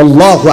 আল্লাহু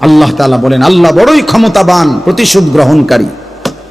আল্লাহ তাআলা বলেন, আল্লাহ বড়ই ক্ষমতাবান, প্রতিশোধ গ্রহণকারী।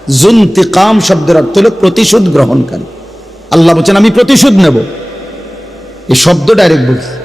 জুনতিকাম শব্দের অর্থ হল প্রতিশোধ গ্রহণকারী। আল্লাহ বলছেন, আমি প্রতিশোধ নেব। এই শব্দ ডাইরেক্ট বলছি।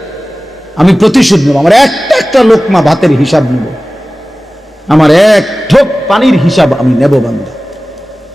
আমি প্রতিশোধ নেব। আমার একটা একটা লোকমা ভাতের হিসাব নেব। আমার এক ঠোক পানির হিসাব আমি নেব বান্দা।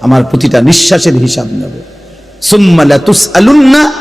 আমার প্রতিটা নিঃশ্বাসের হিসাব নেব। সুম্মা লাতুসআলুন্না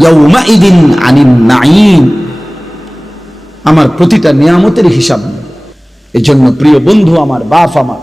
ইয়াউমাইদিন আনিন নাঈম। আমার প্রতিটা নিয়ামতের হিসাব নেব এই জন্য প্রিয় বন্ধু আমার বাপ আমার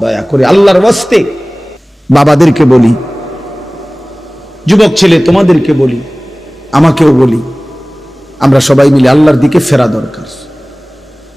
দয়া করে আল্লাহর ওয়াস্তে বাবাদেরকে বলি যুবক ছেলে তোমাদেরকে বলি আমাকেও বলি আমরা সবাই মিলে আল্লাহর দিকে ফেরা দরকার।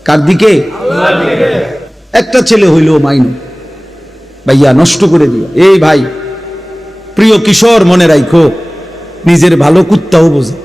কার দিকে? একটা ছেলে হইল মাইনো। ভাইয়া নষ্ট করে দিও। এই ভাই প্রিয় কিশোর মনে রাখো নিজের ভালো কুত্তাও বোঝে।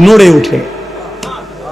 নড়ে ওঠে।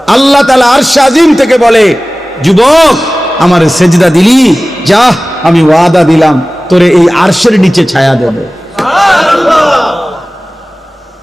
আল্লাহ তালা আর্শ আজিম থেকে বলে, যুবক, আমার সেজদা দিলি? যা, আমি ওয়াদা দিলাম। তোরে এই আর্শের নিচে ছায়া দেব।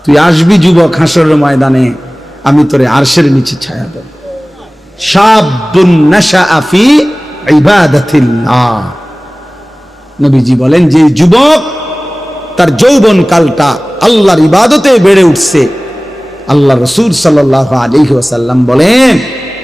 তুই আসবি যুবক হাসরের ময়দানে, আমি তোরে আরশের নিচে ছায়া দেব। বলেন, যে যুবক, তার যৌবন কালটা আল্লাহর ইবাদতে বেড়ে উঠছে আল্লাহ রসুল সাল্লাহ আলাইহি ওয়াসাল্লাম বলেন,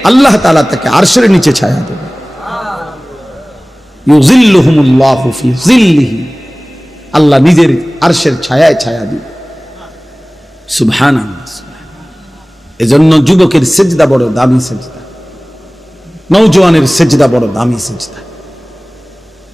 আল্লাহ তাআলা তাকে আরশের নিচে ছায়া দেবে আল্লাহ নিজের আরশের ছায়ায় ছায়া দিবে সুবহান এজন্য যুবকের সেজদা বড় দামি সেজদা। নৌজওয়ানের সেজদা বড় দামি সেজদা।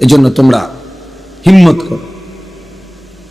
এজন্য তোমরা হিম্মত করো।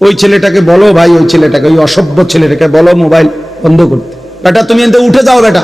ওই ছেলেটাকে বলো ভাই, ওই ছেলেটাকে, ওই অসভ্য ছেলেটাকে বলো মোবাইল। বন্ধ করতে। বেটা, তুমি এতে উঠে যাও বেটা।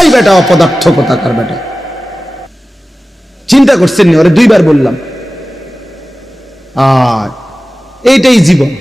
এই বেটা অপদার্থ কোথাকার বেটা। চিন্তা করছেন নি, ওরে দুইবার বললাম। আর এইটাই জীবন।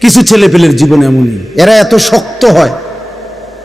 কিছু ছেলে পেলের জীবন এমনই। এরা এত শক্ত হয়।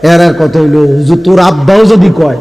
এরা কত হইল, হুজুর, তোর আব্বাও যদি কয়,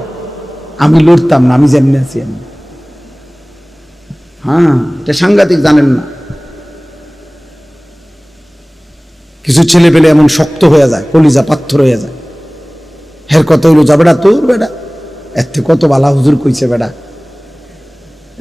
আমি লড়তাম না, আমি যেমনি আছি আমি হ্যাঁ এটা সাংঘাতিক জানেন না। কিছু ছেলে পেলে এমন শক্ত হয়ে যায়, কলিজা পাথর হয়ে যায়। হের কত হইল যা বেটা তোর এর থেকে কত বালা হুজুর কইছে বেটা।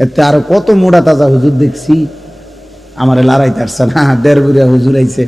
এতে আরও কত মোড়া তাজা হুজুর দেখছি। আমার লড়াইতে আসছে না, দেড় বুড়িয়া হুজুর আইছে।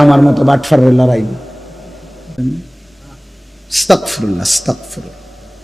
আমার মতো বাটফারের লড়াই।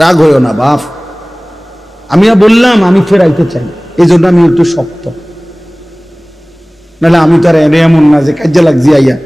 রাগ হইও না, বাপ। আমি বললাম, আমি ফেরাইতে চাই। এই জন্য আমি একটু শক্ত। নাহলে আমি তো আর এমন না যে কাজে লাগছি আইয়া।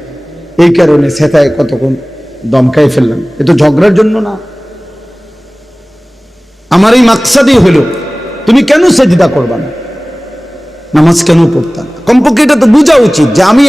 এই কারণে সেথায় কতক্ষণ দমকাই ফেললাম। এ তো ঝগড়ার জন্য না। আমার এই মাকসাদই হলো, তুমি কেন সেজদা করবা না? নামাজ কেন পড়তাম কমপক্ষে এটা তো বোঝা উচিত যে আমি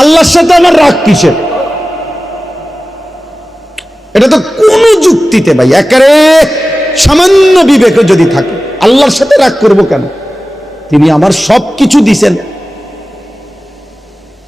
আল্লাহর সাথে আমার রাগ কিসের? এটা তো কোন যুক্তিতে ভাই একারে সামান্য বিবেকে যদি থাকে, আল্লাহর সাথে রাগ করব কেন? তিনি আমার সব কিছু দিছেন।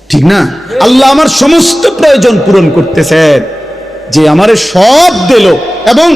ঠিক না? আল্লাহ আমার সমস্ত প্রয়োজন পূরণ করতেছেন যে আমারে সব দিল এবং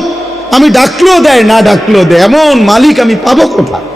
আমি ডাকলেও দেয়, না ডাকলেও দেয়, এমন মালিক আমি পাবো কোথায়?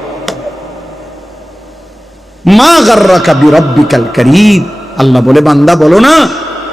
মা গার্রাকা বিরাব্বিকাল কারীম। আল্লাহ বলে, বান্দা বলো না,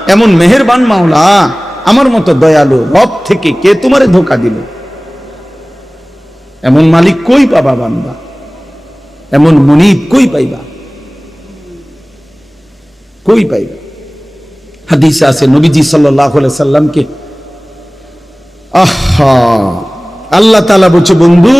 এমন মেহেরবান মাওলা, আমার মতো দয়ালু রব থেকে কে তোমারে ধোকা দিল? এমন মালিক কই পাবা বান্দা? এমন মনিব কই পাইবা? কই পাইবে? হাদিসে আছে, নবীজি সাল্লামকে, আহা, আল্লাহ তাআলা বলছে, বন্ধু,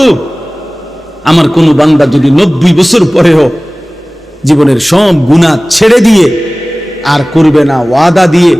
আমার কোন বান্দা যদি নব্বই বছর পরেও জীবনের সব গুণা ছেড়ে দিয়ে আর করবে না, ওয়াদা দিয়ে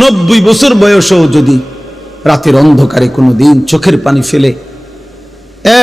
নব্বই বছর বয়সেও যদি রাতের অন্ধকারে কোনো দিন চোখের পানি ফেলে,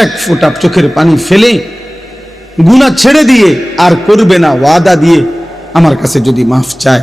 এক ফোঁটা চোখের পানি ফেলে গুণা ছেড়ে দিয়ে আর করবে না, ওয়াদা দিয়ে আমার কাছে যদি মাফ চায়।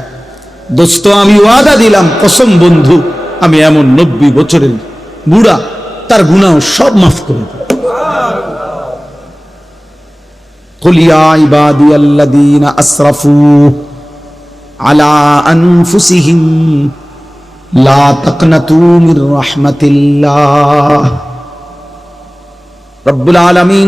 দোস্ত, আমি ওয়াদা দিলাম, কসম বন্ধু, আমি এমন নব্বই বছরের বুড়া, তার গুণাও সব মাফ করে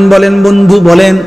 বলেন, বন্ধু, বলেন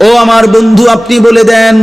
ও আমার বন্ধু, আপনি বলে দেন,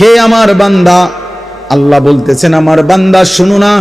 হে আমার বান্দা, আল্লাহ বলতেছেন, আমার বান্দা, শুনো না,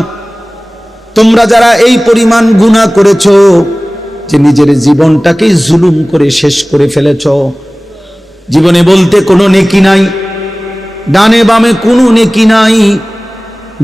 তোমরা যারা এই পরিমাণ গুনাহ করেছ, যে নিজের জীবনটাকে জুলুম করে শেষ করে ফেলেছ, জীবনে বলতে কোনো নেকি নাই, ডানে বামে কোনো নেকি নাই,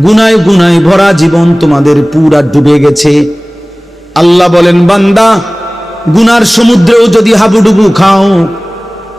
গুনায় গুনায় ভরা জীবন তোমাদের পুরা ডুবে গেছে। আল্লাহ বলেন, বান্দা, গুনার সমুদ্রেও যদি হাবুডুবু খাও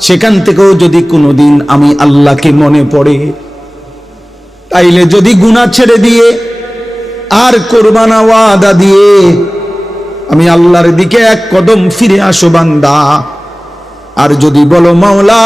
সেখান থেকেও যদি কোনোদিন আমি আল্লাহকে মনে পড়ে, তাইলে যদি গুনাহ ছেড়ে দিয়ে আর কোরবানা ওয়াদা দিয়ে আমি আল্লাহর দিকে এক কদম ফিরে আসো বান্দা। আর যদি বলো, মাওলা,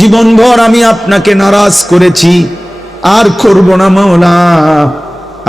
জীবনভর আমি আপনাকে নারাজ করেছি, আর করব না মাওলা,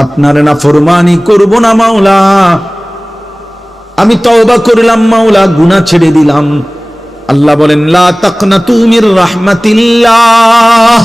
আপনার না ফরমানি করব না মাওলা। আমি তওবা করলাম মাওলা, গুনাহ ছেড়ে দিলাম। আল্লাহ বলেন লা তাকনাতু মির রাহমাতিল্লাহ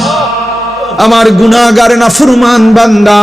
আমার গুনাহগার না ফরমান বান্দা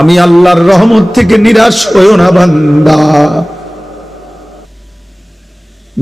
আমি আল্লাহর রহমত থেকে নিরাশ হইও না বান্দা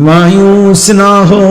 মায়ুস না হো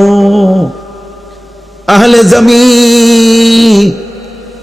আহলে জমি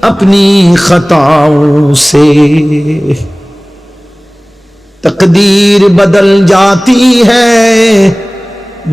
अपनी खताओं से तकदीर बदल जाती है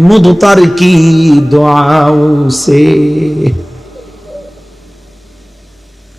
मुदतर की दुआओं से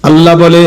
আল্লাহ বলে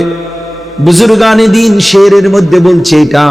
বুজুর্গানে দিন শেরের মধ্যে বলছে এটা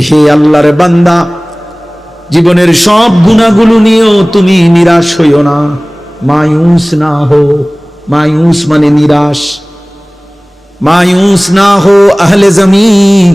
হে আল্লাহর বান্দা জীবনের সব গুণাগুলো নিয়েও তুমি নিরাশ হইও না মায়ুস না হো মায়ুস মানে নিরাশ মায়ুস না হো আহলে জমিন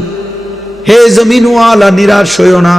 হে জমিনওয়ালা নিরাশ হইও না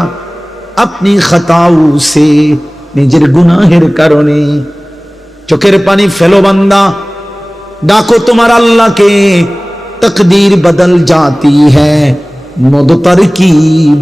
আপনি খাতাউ সে নিজের গুনাহের কারণে। চোখের পানি ফেলো বান্দা, ডাকো তোমার আল্লাহকে, তকদির বদল জাতি হ্যাঁ মদতার কি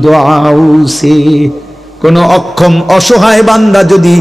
দোয়াও সে। কোনো অক্ষম অসহায় বান্দা যদি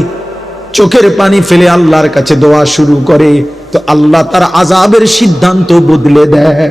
চোখের পানি ফেলে আল্লাহর কাছে দোয়া শুরু করে, তো আল্লাহ তার আজাবের সিদ্ধান্ত বদলে দেয়।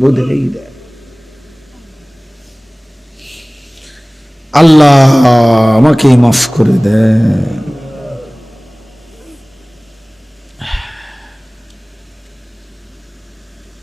বদলেই দেয়। আল্লাহ আমাকে মাফ করে দেয়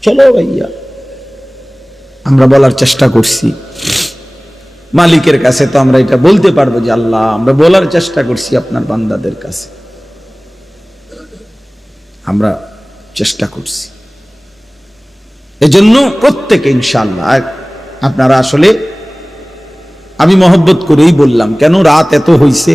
চলো ভাইয়া। আমরা বলার চেষ্টা করছি। মালিকের কাছে তো আমরা এটা বলতে পারব যে আল্লাহ আমরা বলার চেষ্টা করছি আপনার বান্দাদের কাছে। আমরা চেষ্টা করছি। এজন্য প্রত্যেকে ইনশাল্লাহ আপনারা আসলে আমি মহব্বত করেই বললাম, কেন রাত এত হইছে?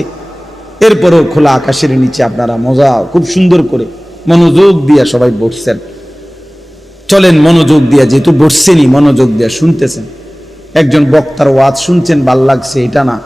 এরপরেও খোলা আকাশের নিচে আপনারা মজা, খুব সুন্দর করে মনোযোগ দিয়ে সবাই বসছেন। চলেন মনোযোগ দিয়া, যেহেতু বসছেনই, মনোযোগ দিয়া শুনতেছেন। একজন বক্তার ওয়াজ শুনছেন, ভালো লাগছে, এটা না।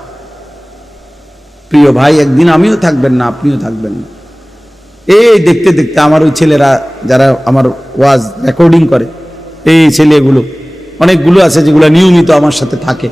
প্রিয় ভাই, একদিন আমিও থাকবেন না, আপনিও থাকবেন না। এই দেখতে দেখতে আমার ওই ছেলেরা, যারা আমার ওয়াজ রেকর্ডিং করে, এই ছেলেগুলো, অনেকগুলো আছে যেগুলো নিয়মিত আমার সাথে থাকে।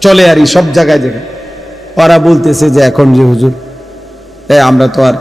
চলে আর সব জায়গায় জায়গায় ওরা বলতেছে যে এখন যে হুজুর আমরা তো আর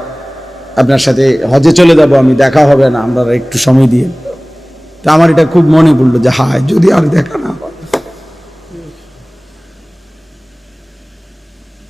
আপনার সাথে হজে চলে যাব আমি দেখা হবে না আমরা একটু সময় দিয়ে তা আমার এটা খুব মনে পড়ল যে হায় যদি আর দেখা না হয়।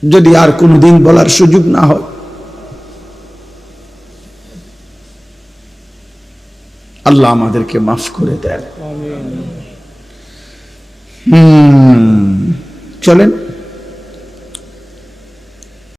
যদি আর কোনোদিন বলার সুযোগ না হয়। আল্লাহ আমাদেরকে মাফ করে দেন। হুম। চলেন